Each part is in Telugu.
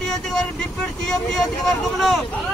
నియోజకవర్గం డిప్యూటీ సీఎం నియోజకవర్గంలో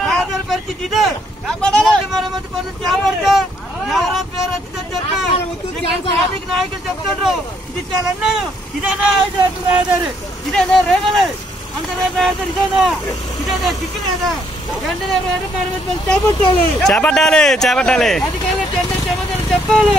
పేదల పరిస్థితి ఇదే. మరమ్మతు పనులు చేపడితే ఎవరో పేరు వచ్చిందని చెప్పి స్థానిక నాయకులు చెప్తారు. ఇది చాలా అన్యాయం ఇదేనా? రేగలే చేపట్టాలి. చేపట్టాలి చెప్పాలి.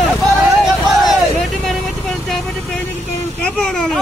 రోడ్డు మరమ్మతు పనులు చేపట్టి పనులు కాపాడాలి.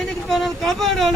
రోడ్డు మరమ్మతు పనులు